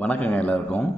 வணக்கங்க எல்லாருக்கும்.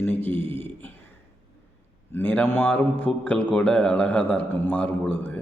இன்றைக்கி நிறமாறும் பூக்கள் கூட அழகாக தான் இருக்கும் மாறும் பொழுது.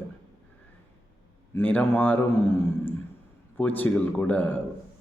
நிறமாறும் பூச்சிகள் கூட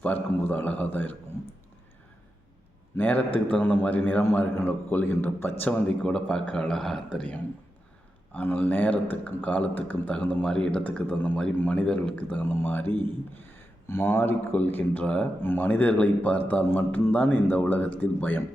பார்க்கும்போது அழகாக தான் இருக்கும். நேரத்துக்கு தகுந்த மாதிரி நிறமாக இருக்கின்ற கொள்கின்ற பச்சைவந்தி கூட பார்க்க அழகாக தெரியும். ஆனால் நேரத்துக்கும் காலத்துக்கும் தகுந்த மாதிரி இடத்துக்கு தகுந்த மாதிரி மனிதர்களுக்கு தகுந்த மாதிரி மாறிக்கொள்கின்ற மனிதர்களை பார்த்தால் மட்டும்தான் இந்த உலகத்தில் பயம்.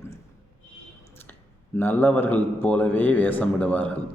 நல்லவர்கள் போலவே வேஷமிடுவார்கள்.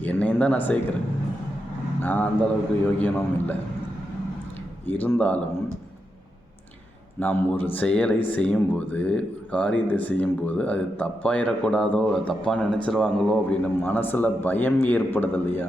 என்னையும் தான் நான் சேர்க்குறேன். நான் அந்த அளவுக்கு யோகியனும் இல்லை. இருந்தாலும் நாம் ஒரு செயலை செய்யும்போது ஒரு காரியத்தை செய்யும்போது அது தப்பாயிடக்கூடாதோ தப்பாக நினச்சிருவாங்களோ அப்படின்னு மனசில் பயம் ஏற்படுது இல்லையா?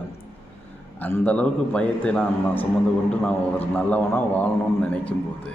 அந்த அளவுக்கு பயத்தை நான் நான் சுமந்து கொண்டு நான் ஒரு நல்லவனாக வாழணும்னு நினைக்கும்போது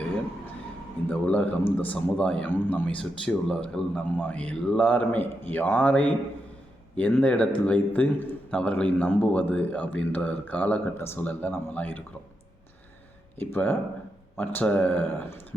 இந்த உலகம் இந்த சமுதாயம் நம்மை சுற்றி உள்ளவர்கள் நம்ம எல்லாருமே யாரை எந்த இடத்தில் வைத்து அவர்களை நம்புவது அப்படின்ற ஒரு காலகட்ட சூழலில் நம்மலாம் இருக்கிறோம். இப்போ மற்ற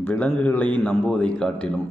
விலங்குகளை நம்புவதை காட்டிலும்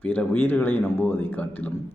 பிற உயிர்களை நம்புவதை காட்டிலும்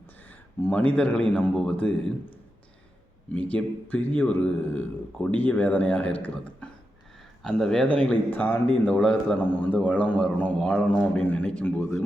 மனிதர்களை நம்புவது மிகப்பெரிய ஒரு கொடிய வேதனையாக இருக்கிறது. அந்த வேதனைகளை தாண்டி இந்த உலகத்தில் நம்ம வந்து வளம் வரணும் வாழணும் அப்படின்னு நினைக்கும்போது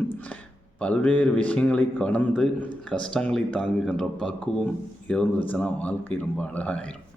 பல்வேறு விஷயங்களை கடந்து கஷ்டங்களை தாங்குகின்ற பக்குவம் இருந்துச்சுன்னா வாழ்க்கை ரொம்ப அழகாயிரும்.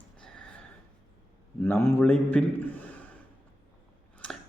நம் உழைப்பில்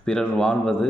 பிறர் வாழ்வது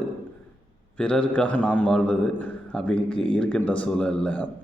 பிறருக்காக நாம் வாழ்வது அப்படி இருக்கின்ற சூழலில்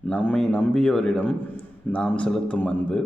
நம்மை நம்பியவரிடம் நாம் செலுத்தும் அன்பு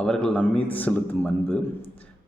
அவர்கள் நம்மீது செலுத்தும் அன்பு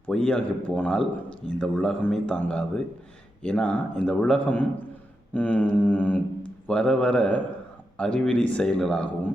பொய்யாகி போனால் இந்த உலகமே தாங்காது. ஏன்னா இந்த உலகம் வர வர அறிவிலி செயல்களாகவும்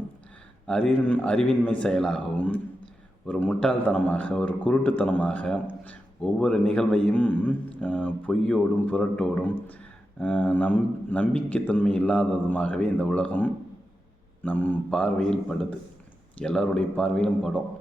அறிவின் அறிவின்மை செயலாகவும் ஒரு முட்டாள்தனமாக ஒரு குருட்டுத்தனமாக ஒவ்வொரு நிகழ்வையும் பொய்யோடும் புரட்டோடும் நம் நம்பிக்கைத்தன்மை இல்லாததுமாகவே இந்த உலகம் நம் பார்வையில் படுது. எல்லாருடைய பார்வையிலும் படும்.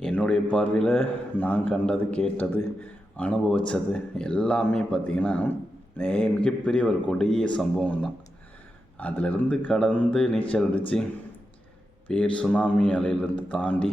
என்னுடைய பார்வையில் நான் கண்டது கேட்டது அனுபவித்தது எல்லாமே பார்த்திங்கன்னா மிகப்பெரிய ஒரு கொடிய சம்பவம் தான் அதிலிருந்து கடந்து நீச்சல் அடித்து பேர் சுனாமி அலையிலிருந்து தாண்டி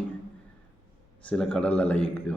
சில கடல் அலைக்கு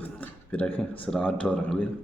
பிறகு சில ஆற்றோரங்களில்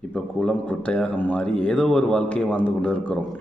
இப்போ குளம் குட்டையாக மாறி ஏதோ ஒரு வாழ்க்கையை வாழ்ந்து கொண்டு இருக்கிறோம்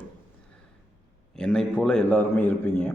என்னை போல் எல்லாருமே இருப்பீங்க.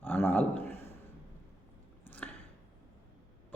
ஆனால்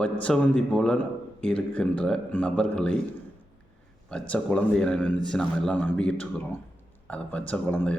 பச்சவந்தி போல இருக்கின்ற நபர்களை பச்சை குழந்தைய நினச்சி நம்ம எல்லாம் நம்பிக்கிட்டு இருக்கிறோம். அது பச்சை குழந்தை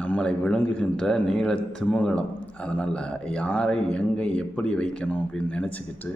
நம்மளை விளங்குகின்ற நீள திமுகலம். அதனால் யாரை எங்கே எப்படி வைக்கணும் அப்படின்னு நினச்சிக்கிட்டு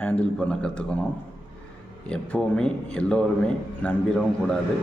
ஹேண்டில் பண்ண கற்றுக்கணும் எப்போவுமே எல்லோருமே நம்பிடவும் கூடாது.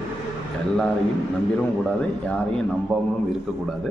எல்லாரையும் நம்பிடவும் கூடாது யாரையும் நம்பாமலும் இருக்கக்கூடாது.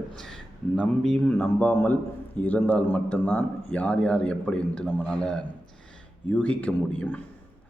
நம்பியும் நம்பாமல் இருந்தால் மட்டும்தான் யார் யார் எப்படி என்று நம்மளால் யூகிக்க முடியும்.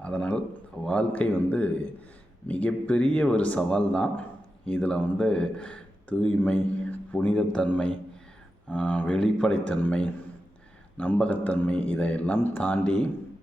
அதனால் வாழ்க்கை வந்து மிகப்பெரிய ஒரு சவால் தான் இதில் வந்து தூய்மை புனிதத்தன்மை வெளிப்படைத்தன்மை நம்பகத்தன்மை இதையெல்லாம் தாண்டி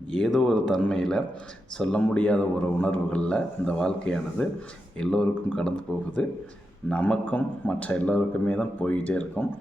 ஏதோ ஒரு தன்மையில் சொல்ல முடியாத ஒரு உணர்வுகளில் இந்த வாழ்க்கையானது எல்லோருக்கும் கடந்து போகுது. நமக்கும் மற்ற எல்லோருக்குமே தான் போயிட்டே இருக்கும்.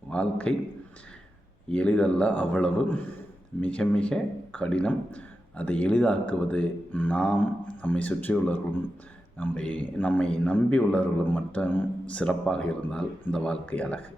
வாழ்க்கை எளிதல்ல அவ்வளவு. மிக மிக கடினம். அதை எளிதாக்குவது நாம் நம்மை சுற்றியுள்ளவர்களும் நம்மை நம்மை நம்பி உள்ளவர்களும் மட்டும் சிறப்பாக இருந்தால் இந்த வாழ்க்கை அழகு.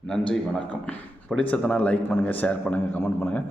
நன்றி வணக்கம். பிடிச்சதுனா லைக் பண்ணுங்கள் ஷேர் பண்ணுங்கள் கமெண்ட் பண்ணுங்கள்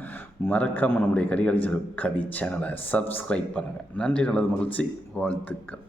மறக்காமல் நம்முடைய கரிகாலி கவி சேனலை சப்ஸ்கிரைப் பண்ணுங்கள் நன்றி நல்லது மகிழ்ச்சி. வாழ்த்துக்கள்.